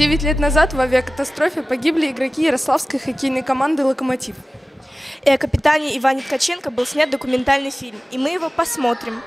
Девять лет назад в авиакатастрофе погибли игроки ярославской хоккейной команды «Локомотив». И о капитане Иване Ткаченко был снят документальный фильм, и мы его посмотрим.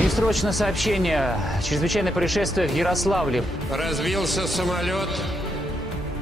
И срочное сообщение. Чрезвычайное происшествие в Ярославле. Разбился самолет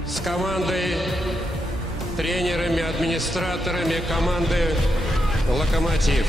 с командой, тренерами, администраторами команды «Локомотив».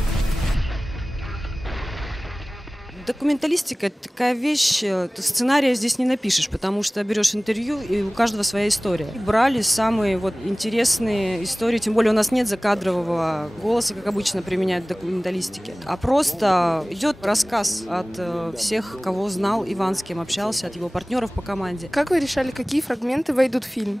Документалистика – это такая вещь, э, сценария здесь не напишешь, потому что берешь интервью, и у каждого своя история. Брали самые вот интересные истории, тем более у нас нет закадрового голоса, как обычно применяют в документалистике, а просто идет рассказ от э, всех, кого знал Иван, с кем общался, от его партнеров по команде. Как вы решали, какие фрагменты войдут в фильм?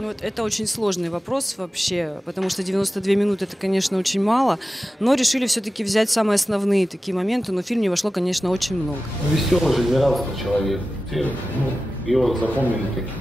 Ну, вот это очень сложный вопрос вообще, потому что 92 минуты это, конечно, очень мало, но решили все-таки взять самые основные такие моменты, но в фильм не вошло, конечно, очень много. Ну, веселый, жизнерадостный человек. Все, ну, его запомнили таким.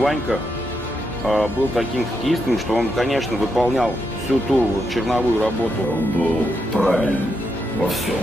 Ванька э, был таким хоккеистом, что он, конечно, выполнял всю ту черновую работу. Он был правильным во всем.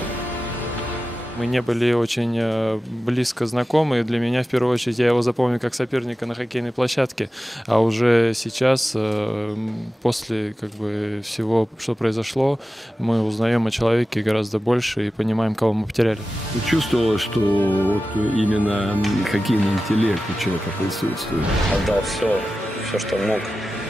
Мы не были очень э, близко знакомы. Для меня, в первую очередь, я его запомню как соперника на хоккейной площадке. А уже сейчас, э, после как бы, всего, что произошло, мы узнаем о человеке гораздо больше и понимаем, кого мы потеряли. Чувствовалось, что вот именно хоккейный интеллект у человека присутствует. Отдал все, все, что мог.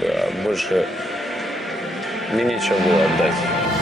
А больше мне нечего было отдать.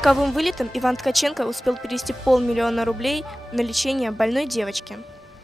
Перед роковым вылетом Иван Ткаченко успел перевести полмиллиона рублей на лечение больной девочки.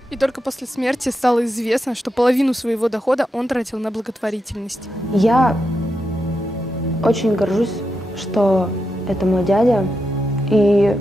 И только после смерти стало известно, что половину своего дохода он тратил на благотворительность. Я очень горжусь, что это мой дядя, и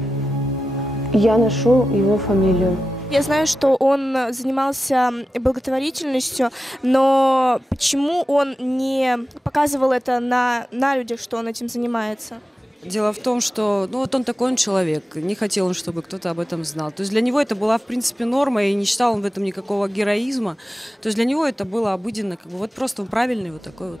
я ношу его фамилию. Я знаю, что он занимался благотворительностью, но почему он не показывал это на, на людях, что он этим занимается? Дело в том, что ну, вот он такой он человек, не хотел он, чтобы кто-то об этом знал. То есть для него это была, в принципе, норма, и не считал он в этом никакого героизма. То есть для него это было обыденно, как бы вот просто он правильный вот такой вот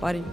парень.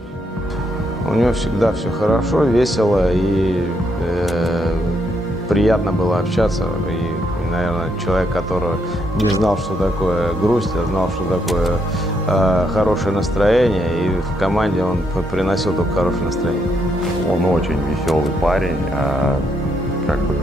У него всегда все хорошо, весело и э, приятно было общаться. И, наверное, человек, который не знал, что такое грусть, а знал, что такое э, хорошее настроение, и в команде он приносил только хорошее настроение. Он очень веселый парень, а, как бы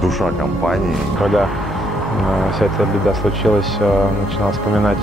душа компании. Когда э, вся эта беда случилась, э, начинал вспоминать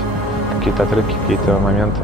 какие-то отрывки, какие-то моменты.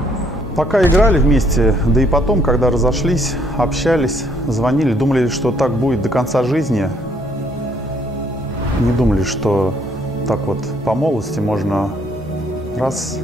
Пока играли вместе, да и потом, когда разошлись, общались, звонили, думали, что так будет до конца жизни. Не думали, что так вот по молодости можно раз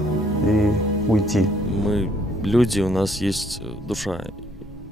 и уйти. Мы люди, у нас есть душа.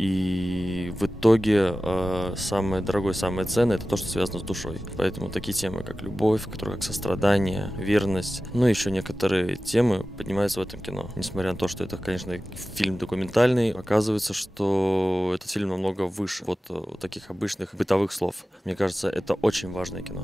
И в итоге э, самое дорогое, самое ценное это то, что связано с душой. Поэтому такие темы, как любовь, которые как сострадание, верность, ну и еще некоторые темы поднимаются в этом кино. Несмотря на то, что это, конечно, фильм документальный, оказывается, что этот фильм намного выше вот, вот таких обычных бытовых слов. Мне кажется, это очень важное кино.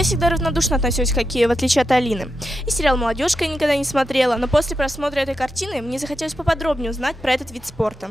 Я всегда равнодушно относилась к хоккею, в отличие от Алины. И сериал «Молодежка» я никогда не смотрела, но после просмотра этой картины мне захотелось поподробнее узнать про этот вид спорта.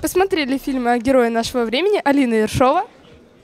Посмотрели фильмы о герое нашего времени Алина Ершова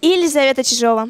и Елизавета Чижова.